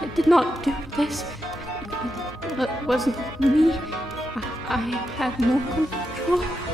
I did not do this. It, wasn't me. I, I had no control.